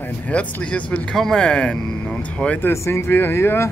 Ein herzliches Willkommen und heute sind wir hier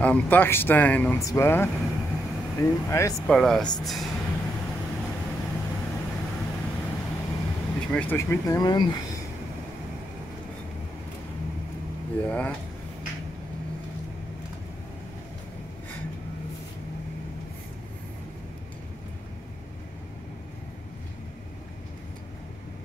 am Dachstein und zwar im Eispalast. Ich möchte euch mitnehmen. Ja.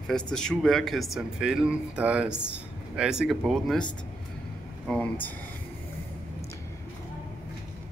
Festes Schuhwerk ist zu empfehlen, da es eisiger Boden ist und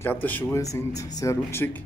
glatte Schuhe sind sehr rutschig.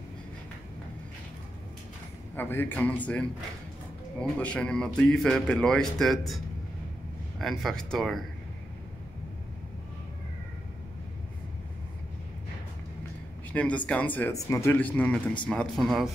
Aber hier kann man sehen, wunderschöne Motive, beleuchtet, einfach toll. Ich nehme das Ganze jetzt natürlich nur mit dem Smartphone auf.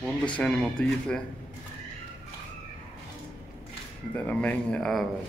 Wunderschöne Motive mit einer Menge Arbeit.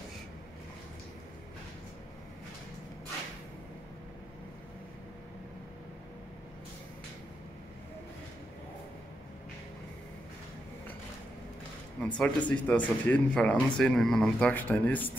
Man sollte sich das auf jeden Fall ansehen, wenn man am Dachstein ist.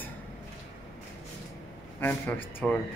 Einfach toll.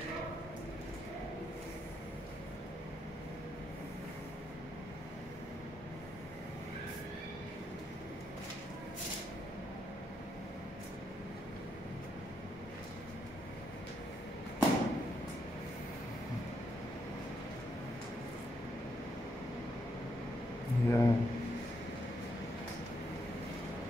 Ja.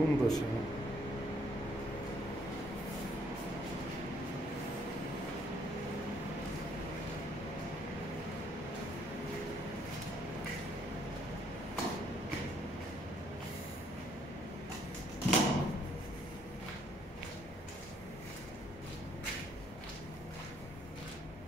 Wunderschön.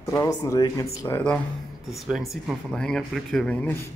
Draußen regnet es leider, deswegen sieht man von der Hängerbrücke wenig.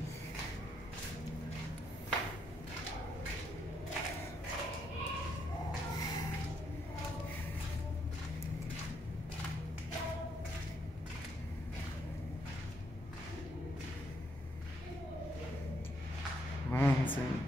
Wahnsinn.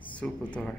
Super toll.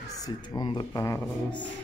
Das sieht wunderbar aus.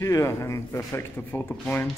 Hier ein perfekter Fotopoint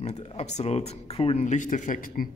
mit absolut coolen Lichteffekten.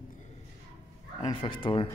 Einfach toll.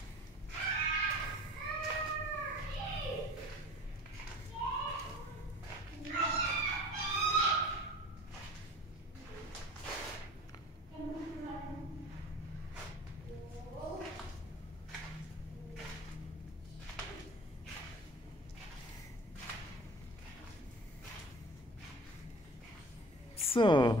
So,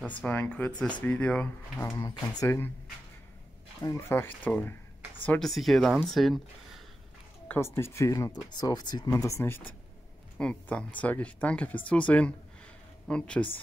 das war ein kurzes Video, aber man kann sehen, einfach toll. Sollte sich jeder ansehen, kostet nicht viel und so oft sieht man das nicht. Und dann sage ich danke fürs Zusehen und tschüss.